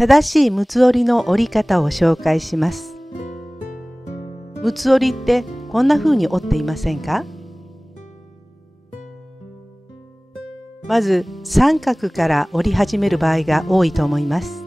正しい六つ折りの折り方を紹介します。六つ折りってこんな風に折っていませんか？まず三角から折り始める場合が多いと思います。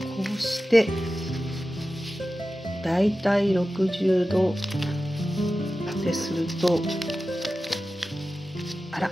こうしてだいたい60度でするとあら。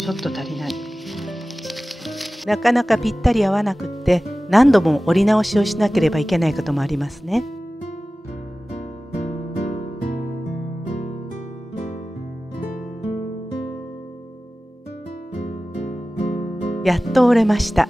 ちょっと足りない。なかなかぴったり合わなくって何度も折り直しをしなければいけないこともありますね。やっと折れました。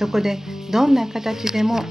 そこでどんな形でも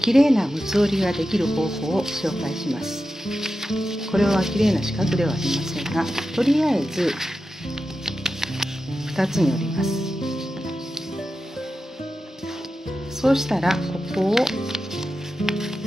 綺麗な六つ折りができる方法を紹介します。これは綺麗な四角ではありませんがとりあえず2つに折ります。そうしたらここを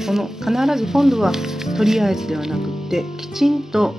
この必ず今度はとりあえずではなくってきちんと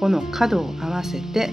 この角を合わせて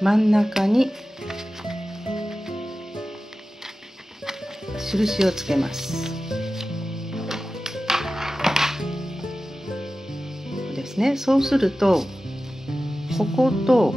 真ん中に印をつけます。ですね。そうするとここと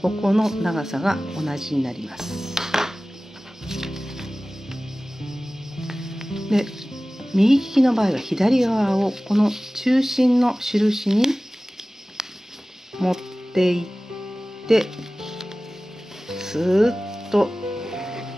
ここの長さが同じになります。で右利きの場合は左側をこの中心の印に持っていってスーッと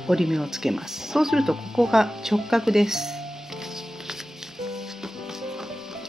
折り目をつけます。そうするとここが直角です。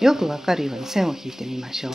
よくわかるように線を引いてみましょう。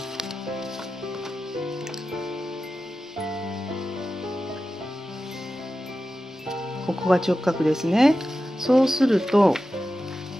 ここが直角ですね。そうすると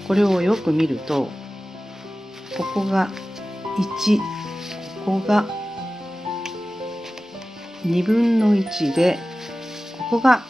これをよく見るとここが1ここが2分の1でここが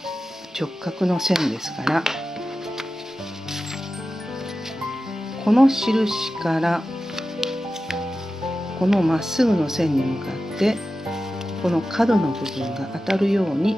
直角の線ですからこの印からこのまっすぐの線に向かってこの角の部分が当たるように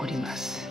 折ります。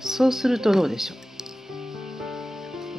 そうするとどうでしょう？こ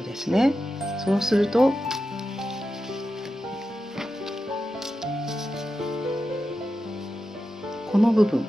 うですね。そうするとこの部分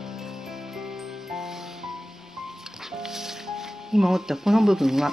今折ったこの部分は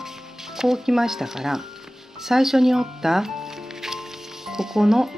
こうきましたから最初に折ったここの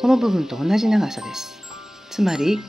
この部分と同じ長さです。つまり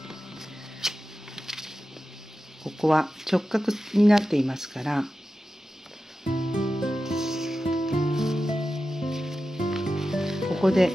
ここは直角になっていますからここで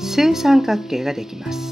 正三角形ができます。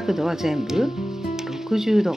角度は全部60度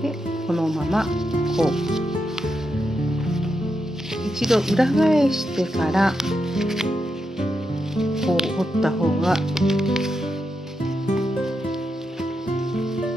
でこのままこう一度裏返してからこう折った方が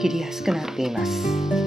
切りやすくなっています。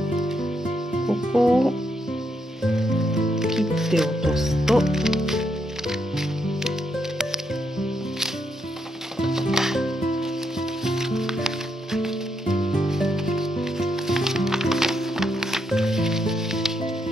こを切って落とすと。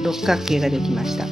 六角形ができました。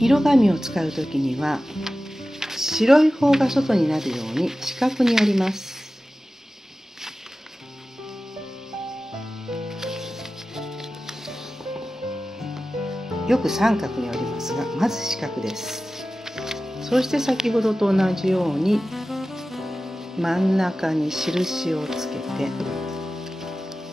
色紙を使うときには白い方が外になるように四角に折ります。よく三角に折りますがまず四角です。そして先ほどと同じように真ん中に印をつけて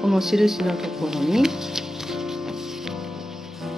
この印のところに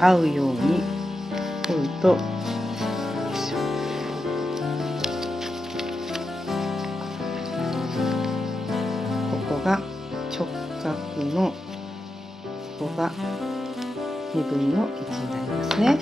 合うように折るとここが直角のここが2分の1になりますね。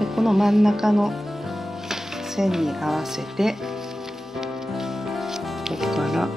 でこの真ん中の線に合わせてここから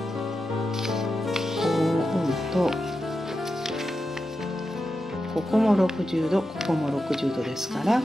ここも60度ここも60度ですから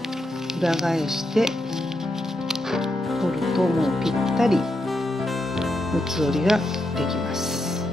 裏返して折るともうぴったり三つ折りができます。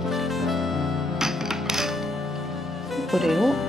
これを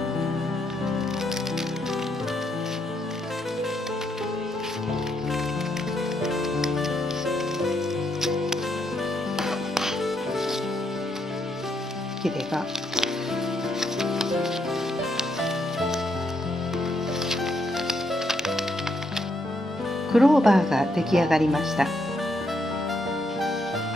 クローバーが出来上がりました。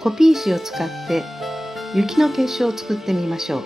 コピー紙を使って雪の結晶を作ってみましょう。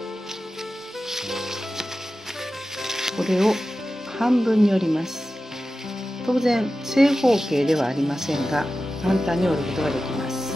これを半分に折ります。当然正方形ではありませんが簡単に折ることができます。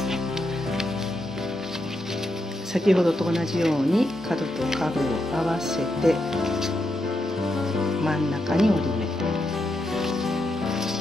先ほどと同じように角と角を合わせて真ん中に折り目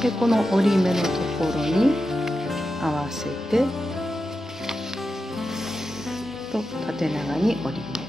でこの折り目のところに合わせてと縦長に折り目。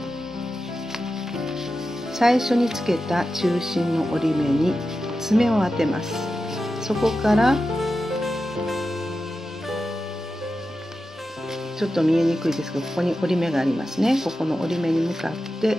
最初につけた中心の折り目に爪を当てます。そこからちょっと見えにくいですけどここに折り目がありますね。ここの折り目に向かって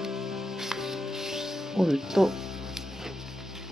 折ると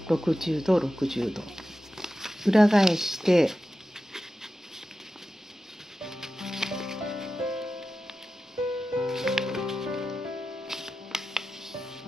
60度60度。裏返して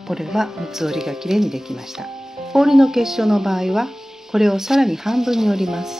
これは三つ折りがきれいにできました。氷の結晶の場合はこれをさらに半分に折ります。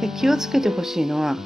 で気をつけてほしいのは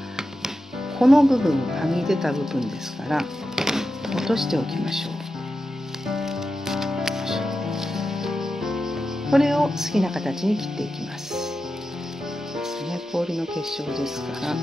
この部分はみ出た部分ですから落としておきましょう。これを好きな形に切っていきます。ですね。氷の結晶ですから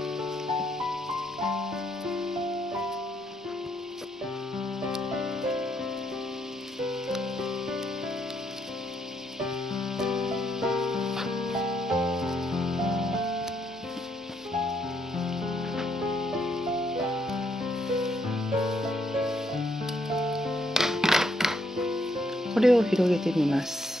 これを広げてみます。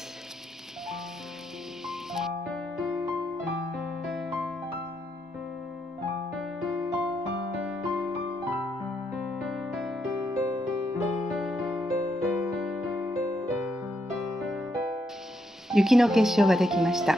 雪の結晶ができました。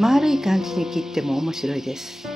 丸い感じに切っても面白いです。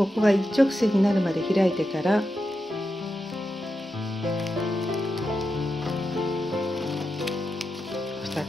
ここが一直線になるまで開いてから2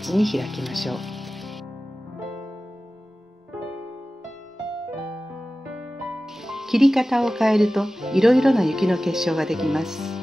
つに開きましょう。切り方を変えるといろいろな雪の結晶ができます。